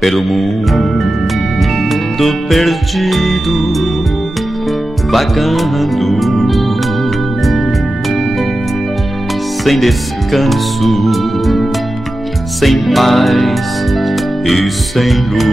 pelo mundo perdido, vagando, sem descanso, sem paz e sem luz.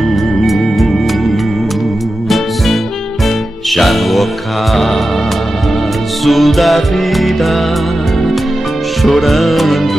Já no ocaso da vida, chorando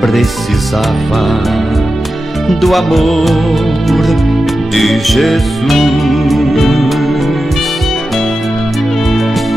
precisava do amor de Jesus.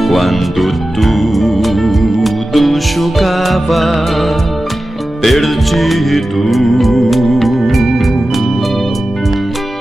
Quando tudo julgava perdido,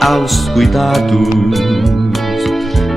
aos cuidados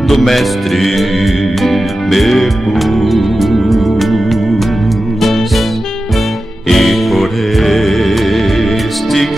do Mestre me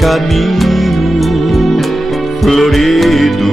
caminho florido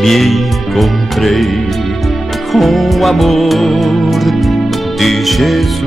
me encontrei com o amor de Jesus.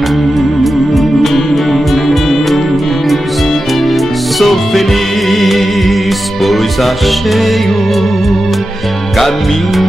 Sou feliz, pois achei o caminho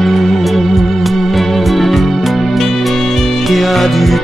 que há de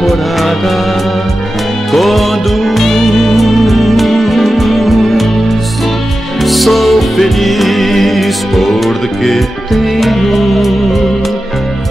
morada conduz. Sou feliz porque tenho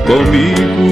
comigo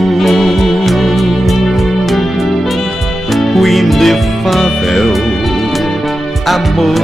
o inefável amor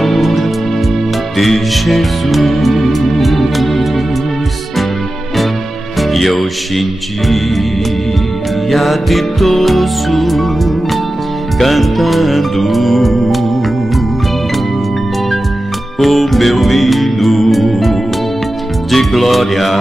de Jesus. E hoje em dia ditoso cantando o meu hino de glória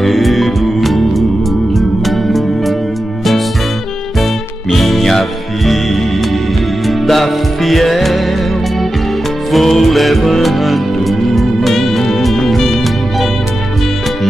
e luz. Minha vida fiel vou levando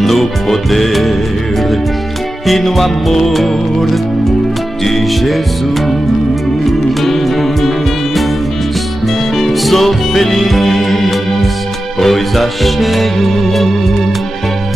no poder e no amor de Jesus. Sou feliz, pois achei o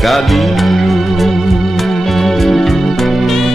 caminho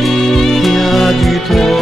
que há de tua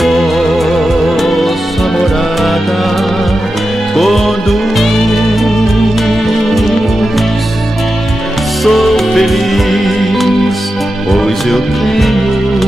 morada conduz. Sou feliz, pois eu tenho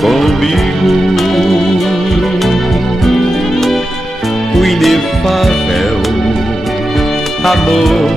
comigo o inefável amor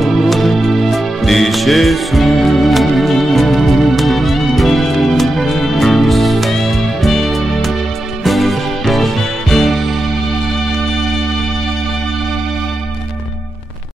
de Jesus.